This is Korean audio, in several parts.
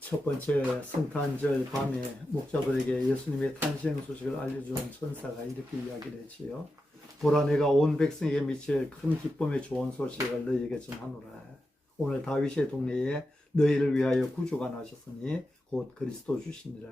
첫 번째 성탄절 밤에 목자들에게 예수님의 탄생 소식을 알려주는 천사가 이렇게 이야기를 했지요. 보라 내가 온 백성에게 미칠 큰 기쁨의 좋은 소식을 너희에게 전하노라. 오늘 다윗의 동네에 너희를 위하여 구주가 나셨으니 곧 그리스도 주시니라.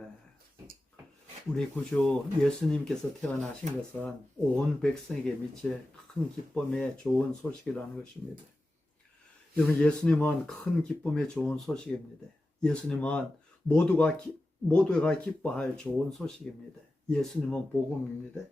우리 구주 예수님께서 태어나신 것은 온 백성에게 미칠 큰 기쁨의 좋은 소식이라는 것입니다. 여러분 예수님은 큰 기쁨의 좋은 소식입니다. 예수님은 모두가 기, 모두가 기뻐할 좋은 소식입니다. 예수님은 복음입니다.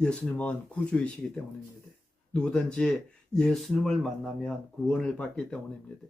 예수님은 구주이시기 때문입니다. 누구든지 예수님을 만나면 구원을 받기 때문입니다.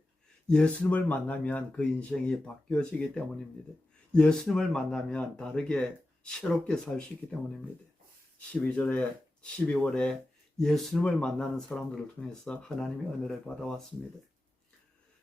예수님을 만나면 그 인생이 바뀌어지기 때문입니다. 예수님을 만나면 다르게 새롭게 살 수 있기 때문입니다. 12절에 12월에 예수님을 만나는 사람들을 통해서 하나님의 은혜를 받아왔습니다.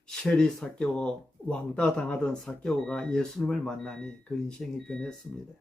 쉐리 사케오 왕따 당하던 사케오가 예수님을 만나니 그 인생이 변했습니다.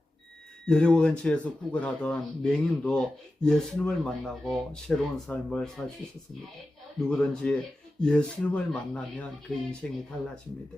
여리고 근처에서 구걸하던 맹인도 예수님을 만나고 새로운 삶을 살 수 있었습니다. 누구든지 예수님을 만나면 그 인생이 달라집니다.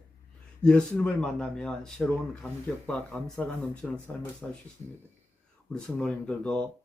예수님을 만나면 새로운 감격과 감사가 넘치는 삶을 살 수 있습니다. 우리 성도님들도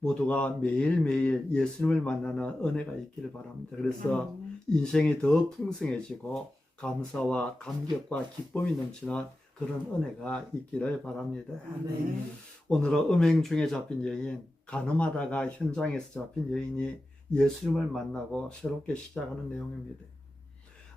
모두가 매일매일 예수님을 만나는 은혜가 있기를 바랍니다. 그래서 인생이 더 풍성해지고 감사와 감격과 기쁨이 넘치는 그런 은혜가 있기를 바랍니다. 아멘. 오늘은 음행 중에 잡힌 여인, 가늠하다가 현장에서 잡힌 여인이 예수님을 만나고 새롭게 시작하는 내용입니다.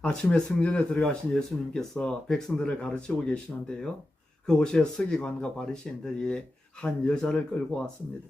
아침에 성전에 들어가신 예수님께서 백성들을 가르치고 계시는데요. 그곳에 서기관과 바리새인들이 한 여자를 끌고 왔습니다.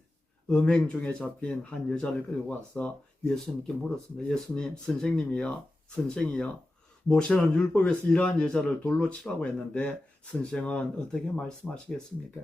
음행 중에 잡힌 한 여자를 끌고 와서 예수님께 물었습니다. 예수님, 선생님이요, 선생이요. 모세는 율법에서 이러한 여자를 돌로 치라고 했는데 선생은 어떻게 말씀하시겠습니까?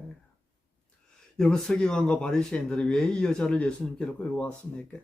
여러분 서기관과 바리새인들이 왜 이 여자를 예수님께로 끌고 왔습니까?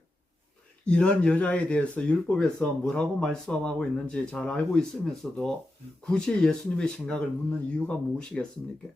이런 여자에 대해서 율법에서 뭐라고 말씀하고 있는지 잘 알고 있으면서도 굳이 예수님의 생각을 묻는 이유가 무엇이겠습니까?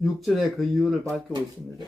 6절에 그 이유를 밝히고 있습니다.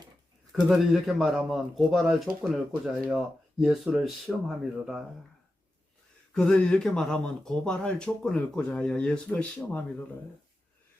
그들이 이렇게 말하면 고발할 조건을 얻고자 하여 예수를 시험함이로라. 그들이 이렇게 말하면 고발할 조건을 얻고자 하여 예수를 시험함이로라.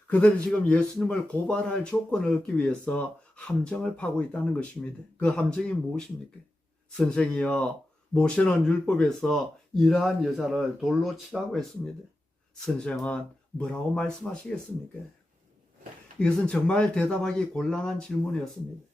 그들이 지금 예수님을 고발할 조건을 얻기 위해서 함정을 파고 있다는 것입니다. 그 함정이 무엇입니까? 선생이여, 모세는 율법에서 이러한 여자를 돌로 치라고 했습니다. 선생은 뭐라고 말씀하시겠습니까? 이것은 정말 대답하기 곤란한 질문이었습니다.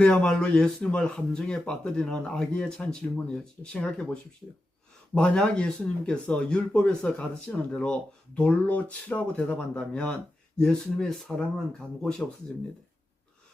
그야말로 예수님을 함정에 빠뜨리는 악의에 찬 질문이었죠. 생각해 보십시오. 만약 예수님께서 율법에서 가르치는 대로 돌로 치라고 대답한다면 예수님의 사랑은 간 곳이 없어집니다.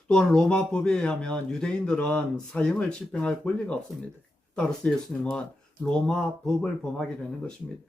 또한 로마 법에 의하면 유대인들은 사형을 집행할 권리가 없습니다. 따라서 예수님은 로마 법을 범하게 되는 것입니다.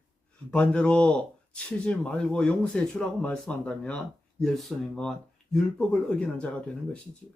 반대로 치지 말고 용서해 주라고 말씀한다면 예수님은 율법을 어기는 자가 되는 것이지요.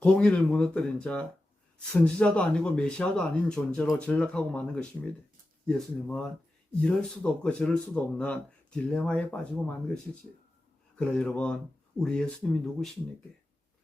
공의를 무너뜨린 자, 선지자도 아니고 메시아도 아닌 존재로 전락하고 마는 것입니다. 예수님은 이럴 수도 없고 저럴 수도 없는 딜레마에 빠지고 마는 것이지요. 그러나 여러분, 우리 예수님이 누구십니까?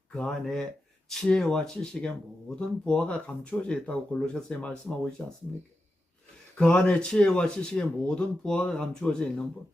그 안에 지혜와 지식의 모든 보화가 감추어져 있다고 골로새서에 말씀하고 있지 않습니까? 그 안에 지혜와 지식의 모든 보화가 감추어져 있는 분,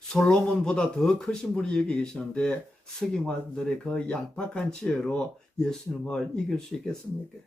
솔로몬보다 더 크신 분이 여기 계시는데 석인화들의 그 얄팍한 지혜로 예수님을 이길 수 있겠습니까?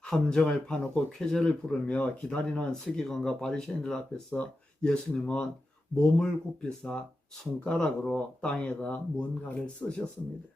함정을 파놓고 쾌제를 부르며 기다리는 서기관과 바리새인들 앞에서 예수님은 몸을 굽히사 손가락으로 땅에다 뭔가를 쓰셨습니다.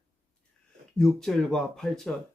6절과 8절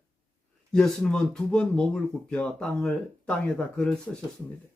예수님은 두 번 몸을 굽혀 땅을 땅에다 글을 쓰셨습니다.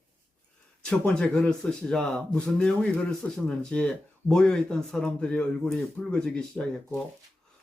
첫 번째 글을 쓰시자 무슨 내용의 글을 쓰셨는지 모여있던 사람들의 얼굴이 붉어지기 시작했고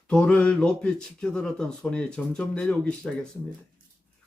돌을 높이 치켜들었던 손이 점점 내려오기 시작했습니다.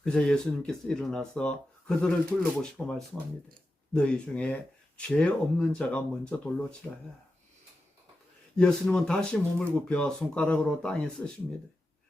그저 예수님께서 일어나서 그들을 둘러보시고 말씀합니다. 너희 중에 죄 없는 자가 먼저 돌로 치라. 예수님은 다시 몸을 굽혀 손가락으로 땅에 쓰십니다.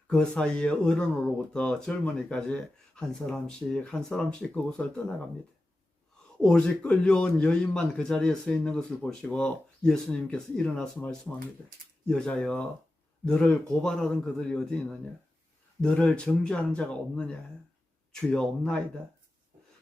그 사이에 어른으로부터 젊은이까지 한 사람씩 한 사람씩 그곳을 떠나갑니다. 오직 끌려온 여인만 그 자리에 서 있는 것을 보시고 예수님께서 일어나서 말씀합니다. 여자여, 너를 고발하던 그들이 어디 있느냐? 너를 정죄하는 자가 없느냐? 주여 없나이다.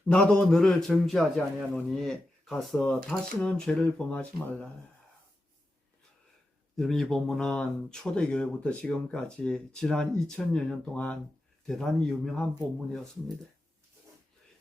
나도 너를 정죄하지 아니하노니 가서 다시는 죄를 범하지 말라. 여러분 이 본문은 초대교회부터 지금까지 지난 2000여 년 동안 대단히 유명한 본문이었습니다.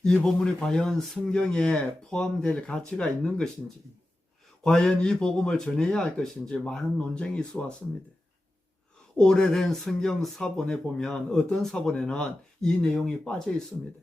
이 본문이 과연 성경에 포함될 가치가 있는 것인지, 과연 이 복음을 전해야 할 것인지 많은 논쟁이 있어 왔습니다. 오래된 성경 사본에 보면 어떤 사본에는 이 내용이 빠져 있습니다.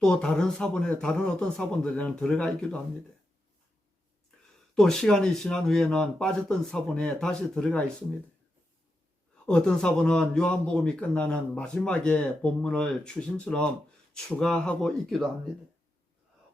또 다른 사본에, 다른 어떤 사본들에는 들어가 있기도 합니다. 또 시간이 지난 후에는 빠졌던 사본에 다시 들어가 있습니다. 어떤 사본은 요한복음이 끝나는 마지막에 본문을 추신처럼 추가하고 있기도 합니다.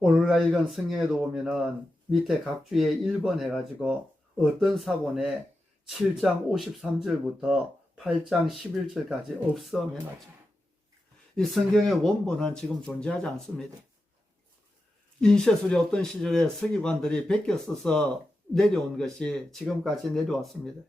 오늘 우리가 읽은 성경에도 보면은 밑에 각 주에 1번 해가지고 어떤 사본에 7장 53절부터 8장 11절까지 없음 해놨죠. 이 성경의 원본은 지금 존재하지 않습니다. 인쇄술이 없던 시절에 서기관들이 베껴 써서 내려온 것이 지금까지 내려왔습니다.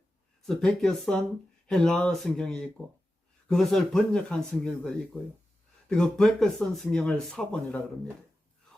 그래서 베껴 쓴 헬라어 성경이 있고 그것을 번역한 성경들이 있고요. 그 베껴 쓴 성경을 사본이라 그럽니다.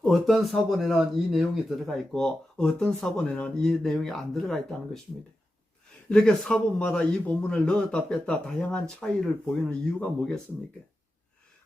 어떤 사본에는 이 내용이 들어가 있고 어떤 사본에는 이 내용이 안 들어가 있다는 것입니다. 이렇게 사본마다 이 본문을 넣었다 뺐다 다양한 차이를 보이는 이유가 뭐겠습니까?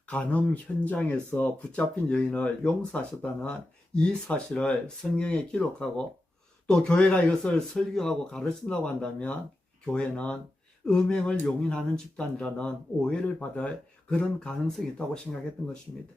간음 현장에서 붙잡힌 여인을 용서하셨다는 이 사실을 성경에 기록하고 또 교회가 이것을 설교하고 가르친다고 한다면 교회는 음행을 용인하는 집단이라는 오해를 받을 그런 가능성이 있다고 생각했던 것입니다.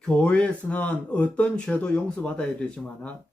교회에서는 어떤 죄도 용서받아야 되지만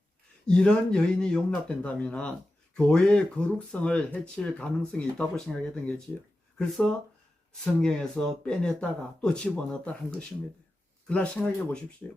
이런 여인이 용납된다면 교회의 거룩성을 해칠 가능성이 있다고 생각했던 거지요. 그래서 성경에서 빼냈다가 또 집어넣었다 한 것입니다. 그러나 생각해 보십시오.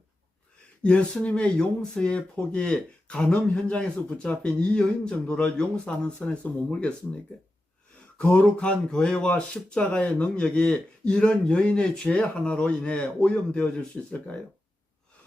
예수님의 용서의 폭이 간음 현장에서 붙잡힌 이 여인 정도를 용서하는 선에서 머물겠습니까? 거룩한 교회와 십자가의 능력이 이런 여인의 죄 하나로 인해 오염되어질 수 있을까요?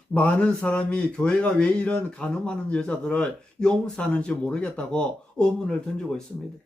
많은 사람이 교회가 왜 이런 간음하는 여자들을 용서하는지 모르겠다고 의문을 던지고 있습니다.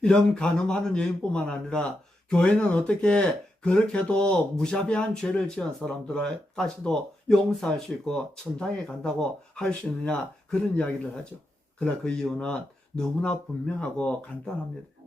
이런 간음하는 여인뿐만 아니라 교회는 어떻게 그렇게도 무자비한 죄를 지은 사람들까지도 용서할 수 있고 천당에 간다고 할 수 있느냐 그런 이야기를 하죠. 그러나 그 이유는 너무나 분명하고 간단합니다.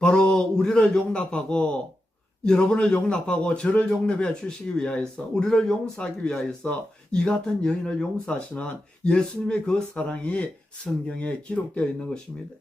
바로 우리를 용납하고 여러분을 용납하고 저를 용납해 주시기 위하여서 우리를 용서하기 위하여서 이 같은 여인을 용서하시는 예수님의 그 사랑이 성경에 기록되어 있는 것입니다.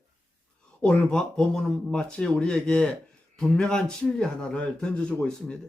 오늘 본문은 마치 우리에게 분명한 진리 하나를 던져주고 있습니다.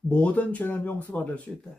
모든 죄는 용서받을 수 있다.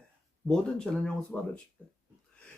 모든 죄는 용서받을 수 있다.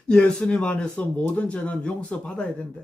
예수님 안에서 모든 죄는 용서받아야 된다.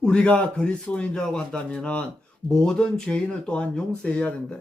우리가 그리스도인이라고 한다면 모든 죄인을 또한 용서해야 된다.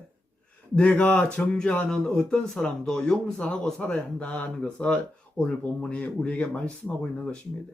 내가 정죄하는 어떤 사람도 용서하고 살아야 한다는 것을 오늘 본문이 우리에게 말씀하고 있는 것입니다.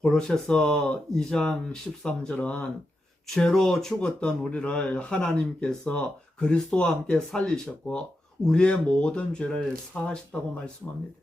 고로새서 2장 13절은 죄로 죽었던 우리를 하나님께서 그리스도와 함께 살리셨고 우리의 모든 죄를 사하셨다고 말씀합니다.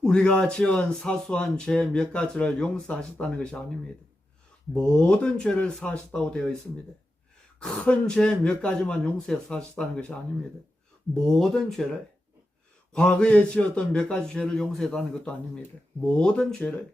우리가 지은 사소한 죄 몇 가지를 용서하셨다는 것이 아닙니다. 모든 죄를 사하셨다고 되어 있습니다. 큰 죄 몇 가지만 용서해 사하셨다는 것이 아닙니다. 모든 죄를 과거에 지었던 몇 가지 죄를 용서했다는 것도 아닙니다. 모든 죄를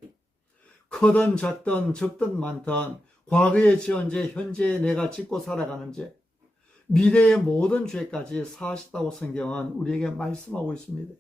크든 작든 적든 많든 과거에 지은 죄, 현재에 내가 짓고 살아가는 죄, 미래의 모든 죄까지 사하셨다고 성경은 우리에게 말씀하고 있습니다.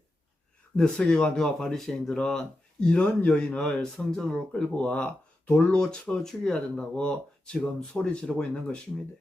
근데 서기관들과 바리새인들은 이런 여인을 성전으로 끌고 와 돌로 쳐 죽여야 된다고 지금 소리 지르고 있는 것입니다.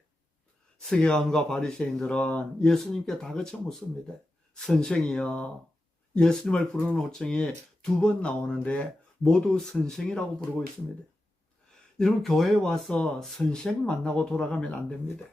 서기관과 바리새인들은 예수님께 다그쳐 묻습니다. 선생이여, 예수님을 부르는 호칭이 두 번 나오는데 모두 선생이라고 부르고 있습니다. 여러분 교회에 와서 선생 만나고 돌아가면 안 됩니다.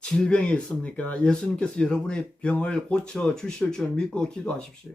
질병이 있습니까? 예수님께서 여러분의 병을 고쳐 주실 줄 믿고 기도하십시오.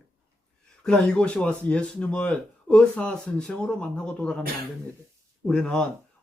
그러나 이곳에 와서 예수님을 의사 선생으로 만나고 돌아가면 안 됩니다. 우리는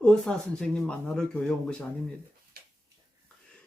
의사 선생님 만나러 교회 온 것이 아닙니다.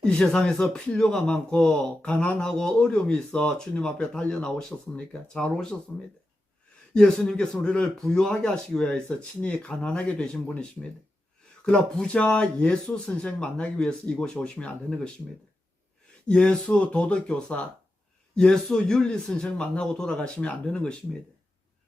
이 세상에서 필요가 많고 가난하고 어려움이 있어 주님 앞에 달려 나오셨습니까? 잘 오셨습니다. 예수님께서 우리를 부유하게 하시기 위해서 친히 가난하게 되신 분이십니다. 그러나 부자 예수 선생 만나기 위해서 이곳에 오시면 안 되는 것입니다. 예수 도덕교사, 예수 윤리 선생 만나고 돌아가시면 안 되는 것입니다.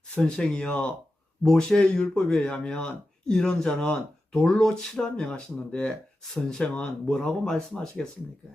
선생이여 모세의 율법에 의하면 이런 자는 돌로 치라 명하셨는데 선생은 뭐라고 말씀하시겠습니까?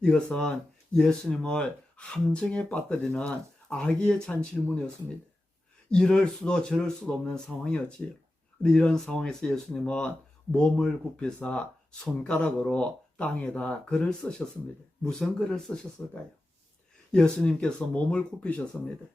이것은 예수님을 함정에 빠뜨리는 악의에 찬 질문이었습니다. 이럴 수도 저럴 수도 없는 상황이었지요. 이런 상황에서 예수님은 몸을 굽히사 손가락으로 땅에다 글을 쓰셨습니다. 무슨 글을 쓰셨을까요? 예수님께서 몸을 굽히셨습니다.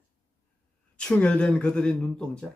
충혈된 그들의 눈동자,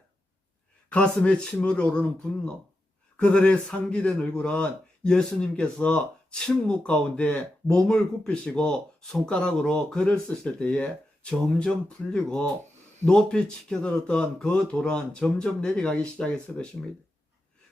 가슴에 침을 오르는 분노, 그들의 상기된 얼굴은 예수님께서 침묵 가운데 몸을 굽히시고 손가락으로 글을 쓰실 때에 점점 풀리고 높이 치켜들었던 그 돌은 점점 내려가기 시작했을 것입니다.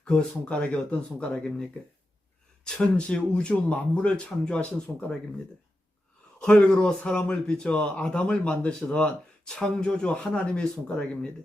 그 손가락이 어떤 손가락입니까? 천지 우주 만물을 창조하신 손가락입니다. 흙으로 사람을 빚어 아담을 만드시던 창조주 하나님의 손가락입니다.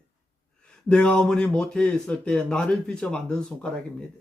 내가 어머니 모태에 있을 때 나를 빚어 만든 손가락입니다.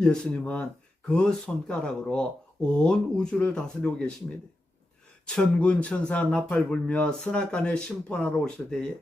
예수님은 그 손가락으로 온 우주를 다스리고 계십니다. 천군 천사 나팔 불며 선악간에 심판하러 오실 때에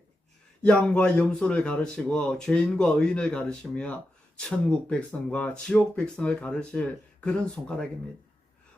양과 염소를 가르시고 죄인과 의인을 가르시며 천국 백성과 지옥 백성을 가르칠 그런 손가락입니다.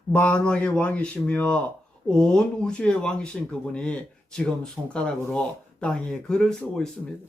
만왕의 왕이시며 온 우주의 왕이신 그분이 지금 손가락으로 땅에 글을 쓰고 있습니다.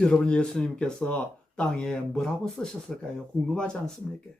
여러분 예수님께서 땅에 뭐라고 쓰셨을까요? 궁금하지 않습니까?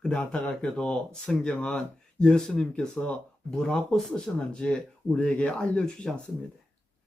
근데 안타깝게도 성경은 예수님께서 뭐라고 쓰셨는지 우리에게 알려주지 않습니다.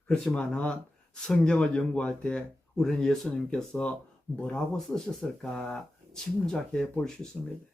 그렇지만은 성경을 연구할 때 우리는 예수님께서 뭐라고 쓰셨을까 짐작해 볼 수 있습니다.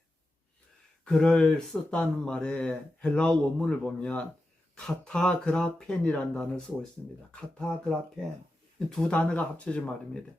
글을 썼다는 말에 헬라어 원문을 보면 카타그라펜이라는 단어를 쓰고 있습니다. 카타그라펜. 이두 단어가 합쳐진 말입니다.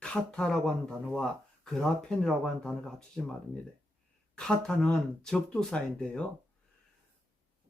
카타라고 하는 단어와 그라펜이라고 하는 단어가 합쳐진 말입니다. 카타는 접두사인데요.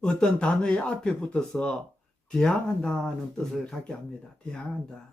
어떤 단어의 앞에 붙어서 대항한다는 뜻을 갖게 합니다. 대항한다.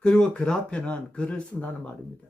그리고 그라펜은 글을 쓴다는 말입니다.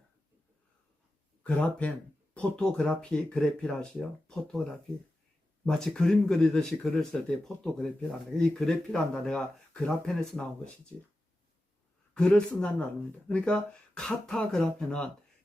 그라펜, 포토그래피, 그래피라시요. 포토그래피. 마치 그림 그리듯이 글을 쓸 때 포토그래피라는 이 그래피라는 단어가 그라펜에서 나온 것이지. 글을 쓴다는 말입니다. 그러니까 카타그라펜은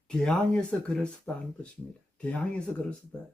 대항해서 글을 썼다는 뜻입니다. 대항해서 글을 썼다.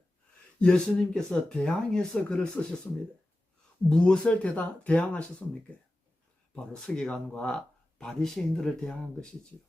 예수님께서 대항해서 글을 쓰셨습니다. 무엇을 대다, 대항하셨습니까? 바로 서기관과 바리새인들을 대항한 것이지요.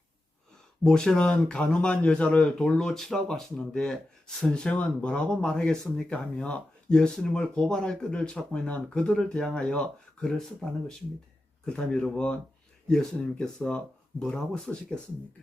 모세는 가늠한 여자를 돌로 치라고 하셨는데 선생은 뭐라고 말하겠습니까 하며 예수님을 고발할 것을 찾고 있는 그들을 대항하여 글을 썼다는 것입니다. 그렇다면 여러분 예수님께서 뭐라고 쓰셨겠습니까?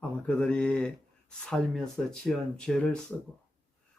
아마 그들이 살면서 지은 죄를 쓰고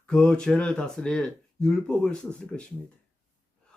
그 죄를 다스릴 율법을 썼을 것입니다.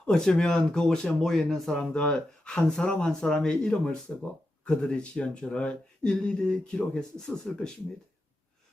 어쩌면 그곳에 모여 있는 사람들 한 사람 한 사람의 이름을 쓰고 그들이 지은 죄를 일일이 기록해서 썼을 것입니다.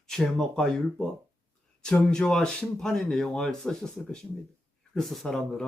죄목과 율법, 정죄와 심판의 내용을 쓰셨을 것입니다. 그래서 사람들은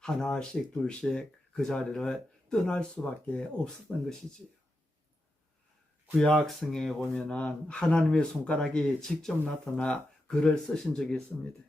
하나씩 둘씩 그 자리를 떠날 수밖에 없었던 것이지요. 구약 성경에 보면은 하나님의 손가락이 직접 나타나 글을 쓰신 적이 있습니다.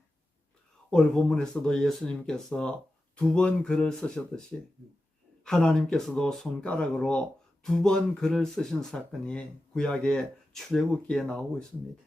오늘 본문에서도 예수님께서 두 번 글을 쓰셨듯이 하나님께서도 손가락으로 두 번 글을 쓰신 사건이 구약의 출애굽기에 나오고 있습니다.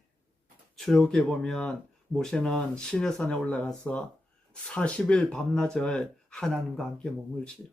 출애굽기에 보면 모세는 시내산에 올라가서 40일 밤낮을 하나님과 함께 머물지요.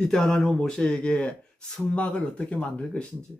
이때 하나님은 모세에게 성막을 어떻게 만들 것인지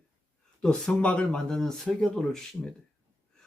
또 성막을 만드는 설계도를 주십니다.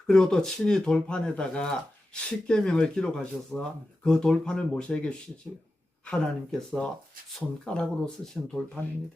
그리고 또 친히 돌판에다가 십계명을 기록하셔서 그 돌판을 모세에게 주시지요. 하나님께서 손가락으로 쓰신 돌판입니다.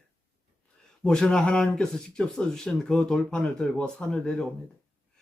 모세는 하나님께서 직접 써주신 그 돌판을 들고 산을 내려옵니다.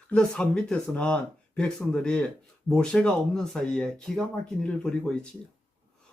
그런데 산 밑에서는 백성들이 모세가 없는 사이에 기가 막힌 일을 벌이고 있지요.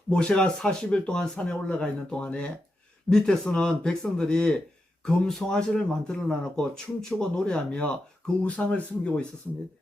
모세가 40일 동안 산에 올라가 있는 동안에 밑에서는 백성들이 금송아지를 만들어 놔놓고 춤추고 노래하며 그 우상을 섬기고 있었습니다.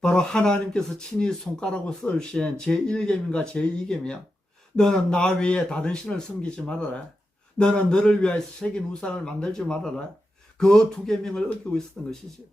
바로 하나님께서 친히 손가락으로 써주신 제1계명과 제2계명. 너는 나 외에 다른 신을 섬기지 말아라. 너는 너를 위하여서 새긴 우상을 만들지 말아라. 그 두 계명을 어기고 있었던 것이죠.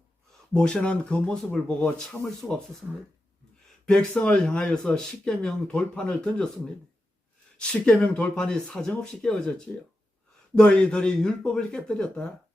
모세는 그 모습을 보고 참을 수가 없었습니다. 백성을 향하여서 십계명 돌판을 던졌습니다. 십계명 돌판이 사정없이 깨어졌지요. 너희들이 율법을 깨뜨렸다.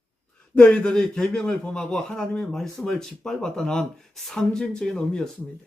너희들이 계명을 범하고 하나님의 말씀을 짓밟았다는 상징적인 의미였습니다.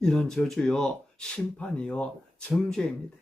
이는 저주요 심판이요 정죄입니다.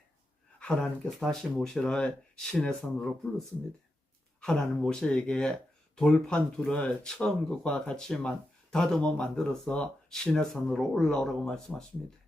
하나님께서 다시 모세를 신의 산으로 불렀습니다. 하나님 모세에게 돌판 둘을 처음 것과 같이만 다듬어 만들어서 신의 산으로 올라오라고 말씀하십니다.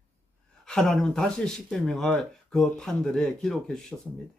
하나님은 다시 십계명을 그 판들에 기록해 주셨습니다.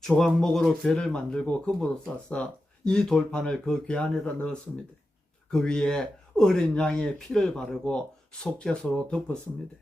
조각목으로 괴를 만들고 금으로 싸서 이 돌판을 그 괴 안에다 넣었습니다. 그 위에 어린 양의 피를 바르고 속죄소로 덮었습니다.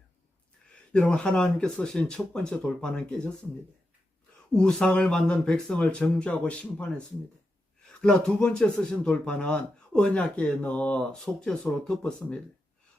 여러분 하나님께 쓰신 첫 번째 돌판은 깨졌습니다. 우상을 만든 백성을 정죄하고 심판했습니다. 그러나 두 번째 쓰신 돌판은 언약계에 넣어 속죄소로 덮었습니다.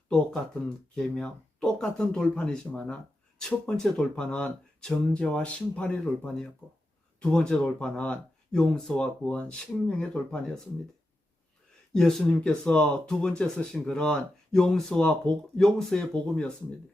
똑같은 계명, 똑같은 돌판이지만 첫 번째 돌판은 정죄와 심판의 돌판이었고 두 번째 돌판은 용서와 구원, 생명의 돌판이었습니다. 예수님께서 두 번째 쓰신 글은 용서와 복, 용서의 복음이었습니다.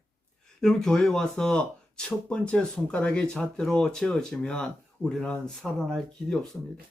여러분 교회에 와서 첫 번째 손가락의 잣대로 재어지면 우리는 살아날 길이 없습니다.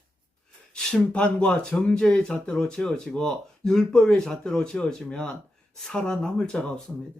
심판과 정죄의 잣대로 재어지고 율법의 잣대로 재어지면 살아남을 자가 없습니다.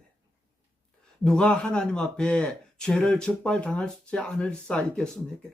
누가 하나님 앞에 죄를 적발당하지 않을 수 있겠습니까?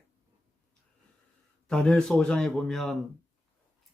다니엘서 5장에 보면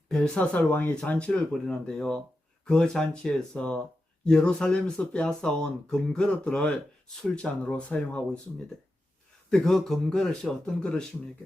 벨사살 왕이 잔치를 벌이는데요. 그 잔치에서 예루살렘에서 빼앗아온 금그릇들을 술잔으로 사용하고 있습니다. 근데 그 금그릇이 어떤 그릇입니까?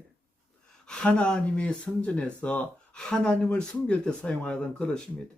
하나님이 성전에서 하나님을 섬길 때 사용하던 그릇입니다.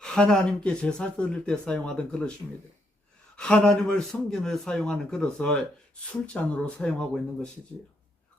하나님께 제사 드릴 때 사용하던 그릇입니다. 하나님을 섬기는 데 사용하는 그릇을 술잔으로 사용하고 있는 것이지요.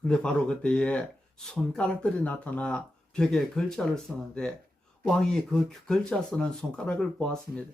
근데 바로 그때에 손가락들이 나타나 벽에 글자를 쓰는데 왕이 그 글자 쓰는 손가락을 보았습니다.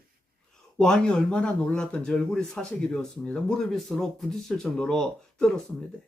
왕이 얼마나 놀랐던지 얼굴이 사색이 되었습니다. 무릎이 서로 부딪힐 정도로 떨었습니다.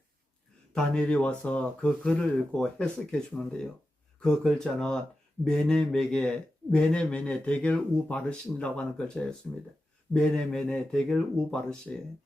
다니엘이 와서 그 글을 읽고 해석해 주는데요. 그 글자는 메네메게 메네메네 대결 우바르신이라고 하는 글자였습니다. 메네메네 대결 우바르신.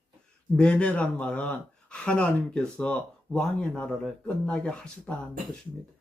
메네란 말은 하나님께서 왕의 나라를 끝나게 하셨다는 것입니다.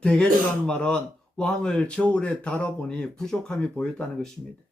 대결이라는 말은 왕을 저울에 달아보니 부족함이 보였다는 것입니다.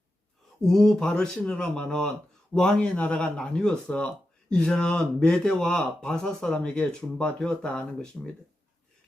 우바르신이라는 말은 왕의 나라가 나뉘어서 이제는 메대와 바사 사람에게 준바되었다는 것입니다.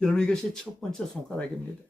여러분 이것이 첫 번째 손가락입니다.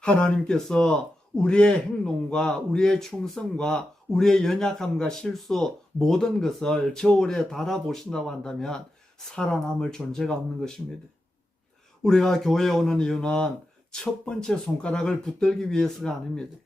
하나님께서 우리의 행동과 우리의 충성과 우리의 연약함과 실수 모든 것을 저울에 달아보신다고 한다면 살아남을 존재가 없는 것입니다. 우리가 교회에 오는 이유는 첫 번째 손가락을 붙들기 위해서가 아닙니다.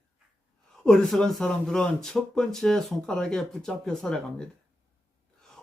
어리석은 사람들은 첫 번째 손가락에 붙잡혀 살아갑니다.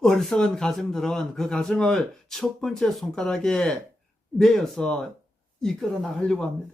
어리석은 가정들은 그 가정을 첫 번째 손가락에 매여서 이끌어 나가려고 합니다.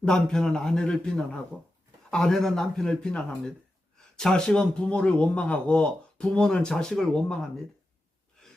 남편은 아내를 비난하고 아내는 남편을 비난합니다. 자식은 부모를 원망하고 부모는 자식을 원망합니다.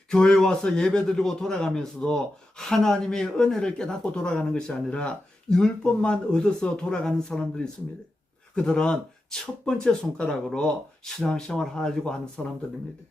교회 와서 예배드리고 돌아가면서도 하나님의 은혜를 깨닫고 돌아가는 것이 아니라 율법만 얻어서 돌아가는 사람들이 있습니다. 그들은 첫 번째 손가락으로 신앙생활 하려고 하는 사람들입니다.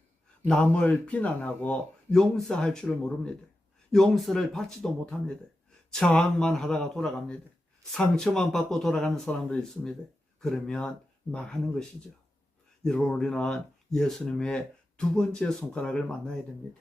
남을 비난하고 용서할 줄을 모릅니다. 용서를 받지도 못합니다. 저항만 하다가 돌아갑니다. 상처만 받고 돌아가는 사람들이 있습니다. 그러면 망하는 것이죠. 여러분, 우리는 예수님의 두 번째 손가락을 만나야 됩니다.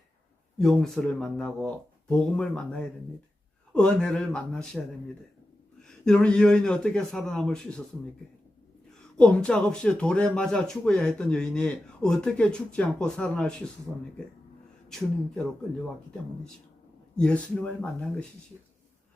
용서를 만나고 복음을 만나야 됩니다. 은혜를 만나셔야 됩니다. 여러분, 이 여인이 어떻게 살아남을 수 있었습니까? 꼼짝없이 돌에 맞아 죽어야 했던 여인이 어떻게 죽지 않고 살아날 수 있었습니까? 주님께로 끌려왔기 때문이죠. 예수님을 만난 것이지요.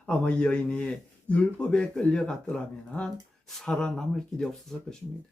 아마 이 여인이 율법에 끌려갔더라면 살아남을 길이 없었을 것입니다.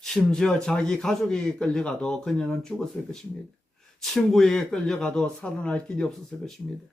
심지어 자기 가족에게 끌려가도 그녀는 죽었을 것입니다. 친구에게 끌려가도 살아날 길이 없었을 것입니다.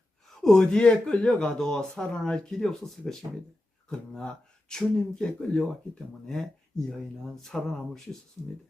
어디에 끌려가도 살아날 길이 없었을 것입니다. 그러나 주님께 끌려왔기 때문에 이 여인은 살아남을 수 있었습니다.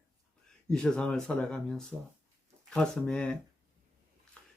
이 세상을 살아가면서 가슴에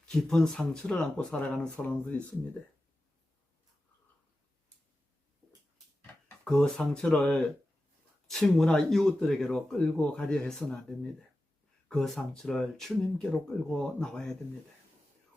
깊은 상처를 안고 살아가는 사람들이 있습니다. 그 상처를 친구나 이웃들에게로 끌고 가려 해서는 안 됩니다. 그 상처를 주님께로 끌고 나와야 됩니다.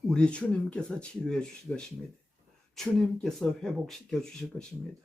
우리 주님께서 치료해 주실 것입니다. 주님께서 회복시켜 주실 것입니다.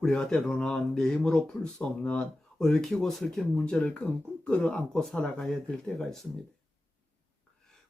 우리가 때로는 내 힘으로 풀 수 없는 얽히고 설킨 문제를 끈- 끌어안고 살아가야 될 때가 있습니다.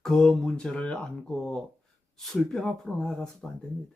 그 문제를 안고 술병 앞으로 나아가서도 안 됩니다.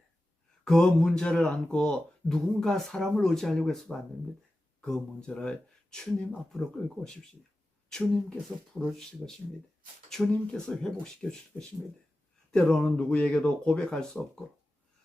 그 문제를 안고 누군가 사람을 의지하려고 해서도 안 됩니다. 그 문제를 주님 앞으로 끌고 오십시오. 주님께서 풀어주실 것입니다. 주님께서 회복시켜 주실 것입니다. 때로는 누구에게도 고백할 수 없고,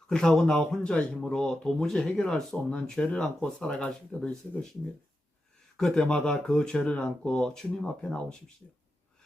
그렇다고 나 혼자의 힘으로 도무지 해결할 수 없는 죄를 안고 살아가실 때도 있을 것입니다. 그때마다 그 죄를 안고 주님 앞에 나오십시오.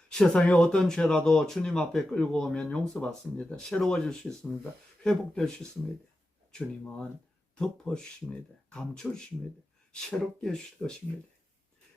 세상에 어떤 죄라도 주님 앞에 끌고 오면 용서받습니다. 새로워질 수 있습니다. 회복될 수 있습니다. 주님은 덮어주십니다. 감춰주십니다. 새롭게 해주실 것입니다.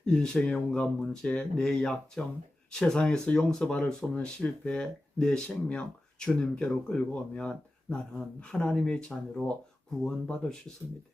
인생의 온갖 문제, 내 약점, 세상에서 용서받을 수 없는 실패, 내 생명, 주님께로 끌고 오면 나는 하나님의 자녀로 구원받을 수 있습니다.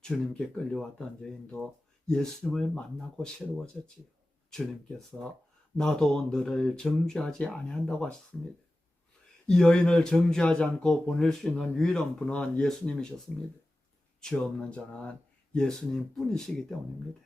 주님께 끌려왔던 여인도 예수님을 만나고 새로워졌지요. 주님께서 나도 너를 정죄하지 아니한다고 하셨습니다. 이 여인을 정죄하지 않고 보낼 수 있는 유일한 분은 예수님이셨습니다. 죄 없는 자는 예수님 뿐이시기 때문입니다.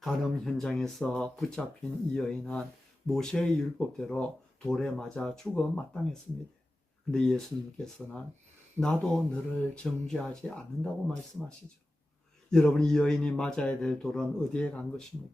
간음 현장에서 붙잡힌 이 여인은 모세의 율법대로 돌에 맞아 죽어 마땅했습니다. 근데 예수님께서는 나도 너를 정죄하지 않는다고 말씀하시죠. 여러분 이 여인이 맞아야 될 돌은 어디에 간 것입니까?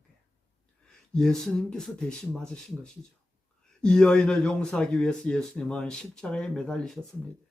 예수님께서 대신 맞으신 것이죠. 이 여인을 용서하기 위해서 예수님은 십자가에 매달리셨습니다.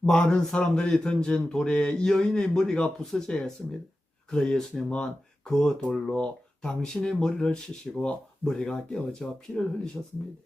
많은 사람들이 던진 돌에 이 여인의 머리가 부서져야 했습니다. 그러나 예수님은 그 돌로 당신의 머리를 치시고 머리가 깨어져 피를 흘리셨습니다.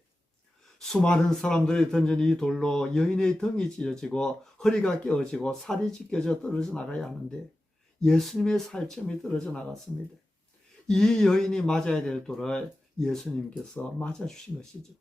수많은 사람들이 던진 이 돌로 여인의 등이 찢어지고 허리가 깨어지고 살이 찢겨져 떨어져 나가야 하는데 예수님의 살점이 떨어져 나갔습니다. 이 여인이 맞아야 될 돌을 예수님께서 맞아주신 것이죠.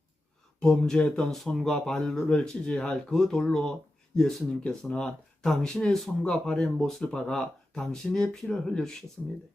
범죄했던 손과 발을 찢어야 할 그 돌로 예수님께서는 당신의 손과 발의 못을 박아 당신의 피를 흘려주셨습니다.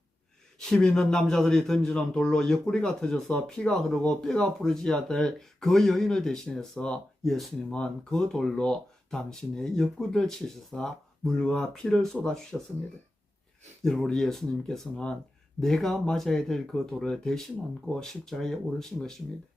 힘 있는 남자들이 던지는 돌로 옆구리가 터져서 피가 흐르고 뼈가 부러져야 될 그 여인을 대신해서 예수님은 그 돌로 당신의 옆구리를 치셔서 물과 피를 쏟아주셨습니다. 여러분, 예수님께서는 내가 맞아야 될 그 돌을 대신 안고 십자가에 오르신 것입니다.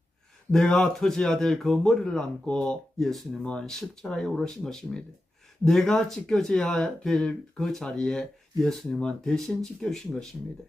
내가 터져야 될 그 머리를 안고 예수님은 십자가에 오르신 것입니다. 내가 찢겨져야 될 그 자리에 예수님은 대신 찢겨주신 것입니다.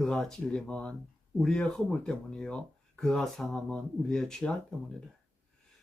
그가 찔림은 우리의 허물 때문이요. 그가 상함은 우리의 죄악 때문이다.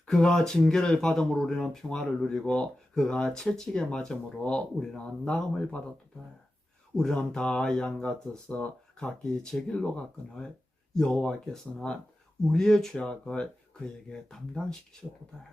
그가 징계를 받음으로 우리는 평화를 누리고 그가 채찍에 맞음으로 우리는 나음을 받았도다. 우리는 다 양 같아서 각기 제 길로 갔거늘 여호와께서는 우리의 죄악을 그에게 담당시키셨도다.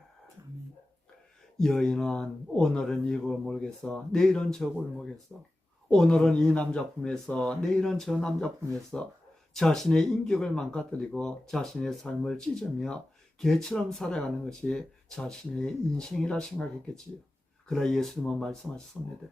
여인은 오늘은 이 골목에서 내일은 저 골목에서 오늘은 이 남자 품에서 내일은 저 남자 품에서 자신의 인격을 망가뜨리고 자신의 삶을 찢으며 개처럼 살아가는 것이 자신의 인생이라 생각했겠지요. 그러나 예수님은 말씀하셨습니다.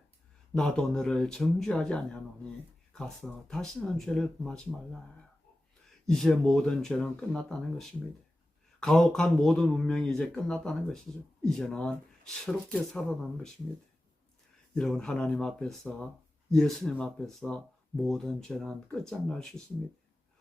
나도 너를 정죄하지 아니하노니 가서 다시는 죄를 범하지 말라. 이제 모든 죄는 끝났다는 것입니다. 가혹한 모든 운명이 이제 끝났다는 것이죠. 이제는 새롭게 살아가는 것입니다. 여러분 하나님 앞에서 예수님 앞에서 모든 죄는 끝장날 수 있습니다.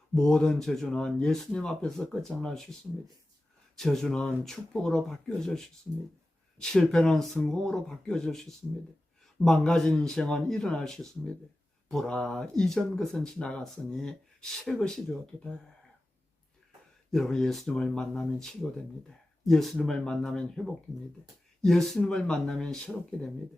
모든 저주는 예수님 앞에서 끝장날 수 있습니다. 저주는 축복으로 바뀌어질 수 있습니다. 실패는 성공으로 바뀌어질 수 있습니다. 망가진 인생은 일어날 수 있습니다. 보라, 이전 것은 지나갔으니 새 것이 되었도다. 여러분, 예수님을 만나면 치료됩니다. 예수님을 만나면 회복됩니다. 예수님을 만나면 새롭게 됩니다.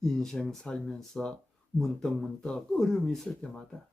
인생 살면서 문득 문득 어려움이 있을 때마다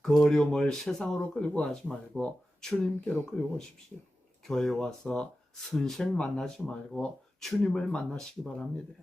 그 어려움을 세상으로 끌고 가지 말고 주님께로 끌고 오십시오. 교회 와서 선생 만나지 말고 주님을 만나시기 바랍니다.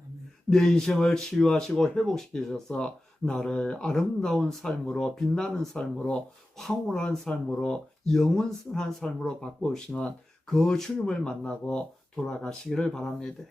내 인생을 치유하시고 회복시키셔서 나를 아름다운 삶으로 빛나는 삶으로 황홀한 삶으로 영원한 삶으로 바꾸시는 그 주님을 만나고 돌아가시기를 바랍니다.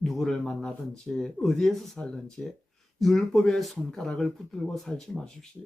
누구를 만나든지 어디에서 살든지 율법의 손가락을 붙들고 살지 마십시오.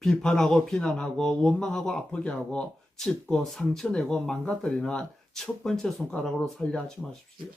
비판하고 비난하고 원망하고 아프게 하고 찢고 상처내고 망가뜨리는 첫 번째 손가락으로 살려 하지 마십시오.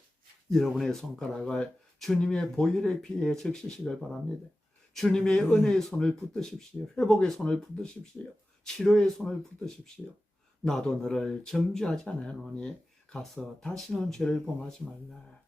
여러분의 손가락을 주님의 보혈의 피에 적시시길 바랍니다. 주님의 음. 은혜의 손을 붙드십시오. 회복의 손을 붙드십시오. 치료의 손을 붙드십시오. 나도 너를 점주하지 않으노니 가서 다시는 죄를 범하지 말라.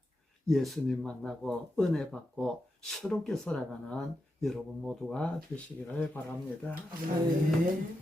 예수님 만나고 은혜 받고 새롭게 살아가는 여러분 모두가 되시기를 바랍니다. 아멘.